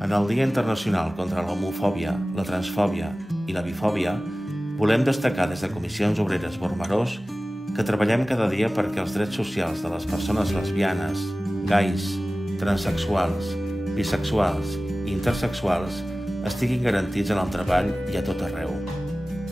En el Dia Internacional contra l'Homofòbia, la Transfòbia i la Bifòbia, volem destacar des de Comissions Obreres Bormarós que treballem cada dia perquè els drets socials de les persones lesbianes, gais, transexuals, bisexuals i intersexuals estiguin garantits en el treball i a tot arreu.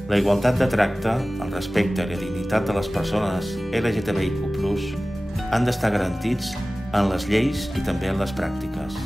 La igualtat de tracte, el respecte i la dignitat de les persones LGTBIQ+, han d'estar garantits en les lleis i també en les pràctiques.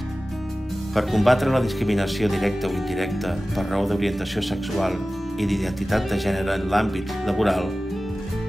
Per combatre la discriminació directa o indirecta per raó d'orientació sexual i d'identitat de gènere en l'àmbit laboral,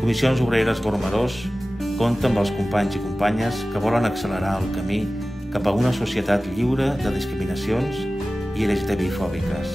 Comissions Obreres Bormarós compta amb els companys i companyes que volen accelerar el camí cap a una societat lliure de discriminacions i LGTBI-fòbiques.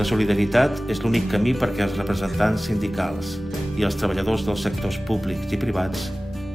La solidaritat és l'únic camí perquè els representants sindicals i els treballadors dels sectors públics i privats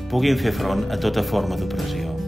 puguin fer front a tota forma d'opressió.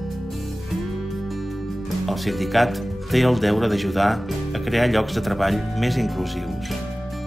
El sindicat té el deure d'ajudar a crear llocs de treball més inclusius,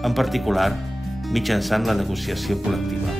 en particular mitjançant la negociació col·lectiva.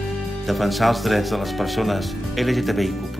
Defensar els drets de les persones LGTBIQ+,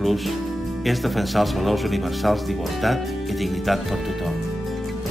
és defensar els valors universals d'igualtat i dignitat per tothom.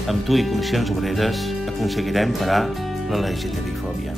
Amb tu i Comissions Obreres aconseguirem parar la LGTBI-fòbia.